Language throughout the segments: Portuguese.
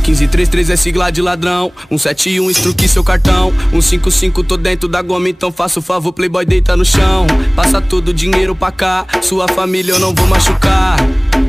1533 é sigla de ladrão. 171 instruque seu cartão. 155 tô dentro da goma Então faça o favor, playboy deita no chão. Passa todo o dinheiro pra cá Sua família eu não vou machucar.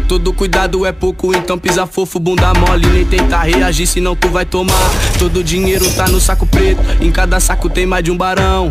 Todo cuidado é pouco, então pisa fofo, bunda mole Nem tenta reagir, senão tu vai tomar. Todo dinheiro tá no saco preto Em cada saco tem mais de um barão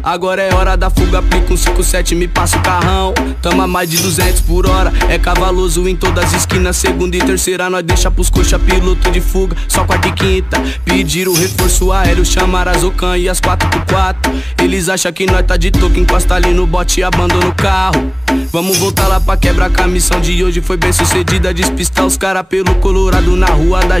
Agora é hora da fuga, aplica um 57, me passa o carrão. Tamo mais de 200 por hora, é cavaloso em todas as esquinas. Segunda e terceira nós deixa pros coxa, piloto de fuga. Só quarta e quinta, pedir o reforço aéreo Chamar as Ocan e as 4x4 Eles acham que nós tá de toque, encosta ali no bote e abandona o carro Vamos voltar lá pra quebrar que a missão de hoje. Foi bem sucedida Despistar os cara pelo colorado na rua da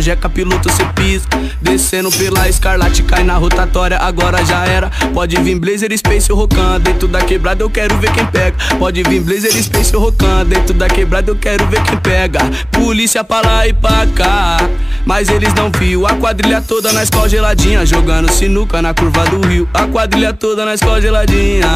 Jeca, piloto cê pisa Descendo pela escarlate, cai na rotatória, agora já era. Pode vir blazer Space ou Rocan Dentro da quebrada eu quero ver quem pega. Pode vir Blazer, Space ou Rocan Dentro da quebrada eu quero ver quem pega. Polícia pra lá e pra cá Mas eles não viu. A quadrilha toda na escola geladinha Jogando sinuca na curva do rio. A quadrilha toda na escola geladinha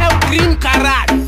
É o crime, caralho.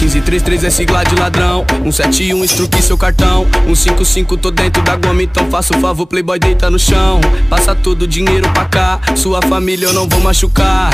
1533 é sigla de ladrão. 171 instruque seu cartão. 155 tô dentro da goma Então faça o favor, playboy deita no chão. Passa todo o dinheiro pra cá. Sua família eu não vou machucar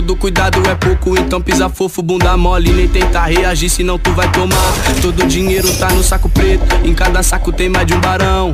Todo cuidado é pouco, então pisa fofo, bunda mole Nem tenta reagir, senão tu vai tomar. Todo dinheiro tá no saco preto Em cada saco tem mais de um barão.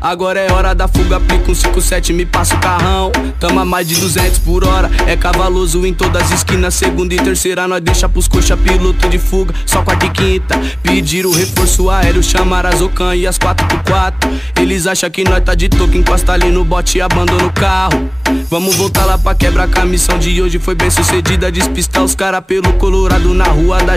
Agora é hora da fuga, aplica um 57, me passa o carrão. Tamo a mais de 200 por hora, é cavaloso em todas as esquinas. Segunda e terceira nós deixa pros coxa, piloto de fuga. Só quarta e quinta, pedir o reforço aéreo Chamar as Ocan e as 4x4 Eles acham que nós tá de toque, encosta ali no bote e abandona o carro Vamos voltar lá pra quebrar que a missão de hoje foi bem sucedida. Despistar os cara pelo colorado na rua da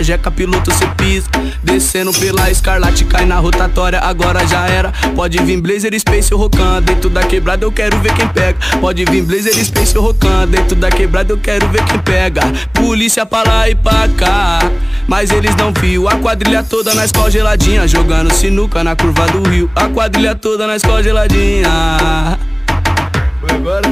Jeca, piloto cê pisa Descendo pela escarlate, cai na rotatória, agora já era. Pode vir blazer Space ou Rocan Dentro da quebrada eu quero ver quem pega. Pode vir Blazer, Space ou Rocan Dentro da quebrada eu quero ver quem pega. Polícia pra lá e pra cá Mas eles não viu. A quadrilha toda na escola geladinha Jogando sinuca na curva do rio. A quadrilha toda na escola geladinha?